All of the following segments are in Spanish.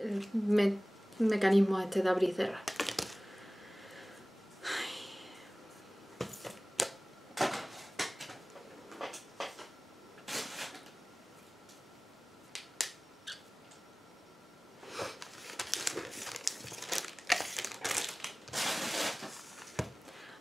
el mecanismo este de abrir y cerrar.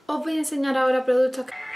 Os voy a enseñar ahora productos que...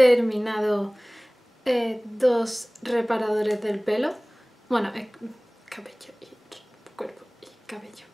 terminado eh, dos reparadores del pelo. Bueno, es cabello y cuerpo y cabello.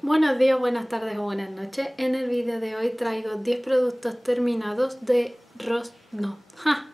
Buenos días, buenas tardes o buenas noches. En el vídeo de hoy traigo 10 productos terminados de Ros... No, ¡ja!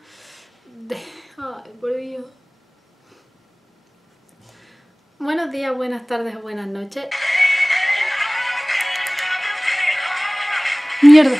Ay, por Dios. Buenos días, buenas tardes o buenas noches. Mierda.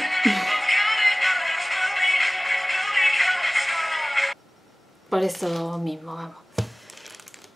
Por eso mismo, vamos.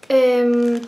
Em,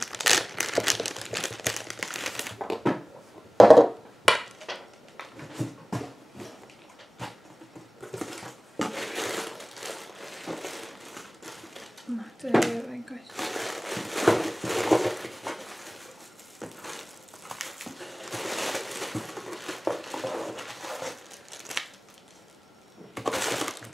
no, lo arranco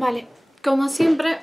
Vale, como siempre...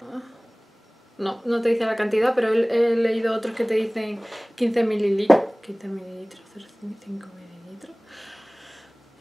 No, no te dice la cantidad, pero he, leído otros que te dicen 15 mililitros. 15 mililitros, 0,5 mililitros.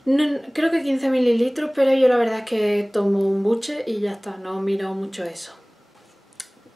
No, creo que 15 mililitros, pero yo la verdad es que tomo un buche y ya está, no miro mucho eso.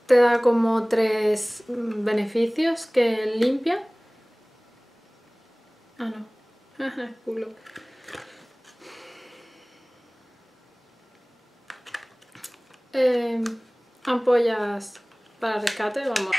Te da como tres beneficios que limpia. Ah, no. Culo. Eh, ampollas para rescate, vamos.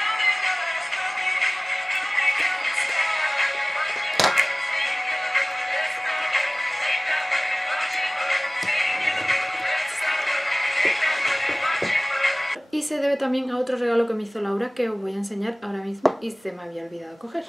Y se debe también a otro regalo que me hizo Laura que os voy a enseñar ahora mismo y se me había olvidado coger.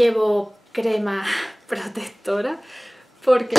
Llevo crema protectora porque...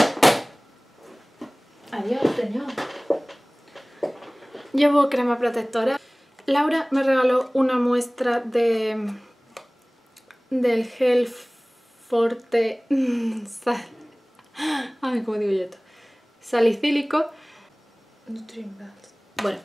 Adiós, señor. Llevo crema protectora. Laura me regaló una muestra de del gel forte sal... Ay, ¿cómo digo yo esto? Salicílico. Bueno,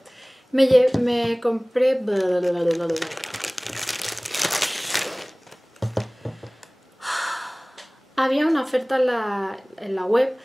me, me compré... Había una oferta en la, en la web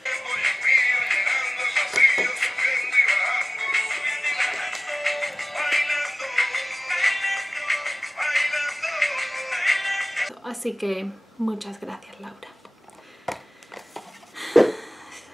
Así que muchas gracias, Laura.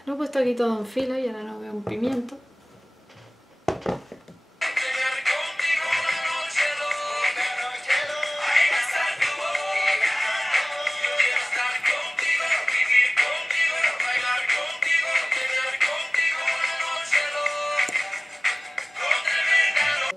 Lo he puesto aquí todo en fila y ahora no veo un pimiento.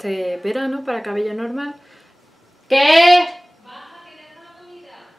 Este verano para cabello normal. ¿Qué?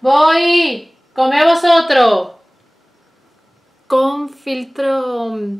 Voy. Come vosotros. Con filtro mm,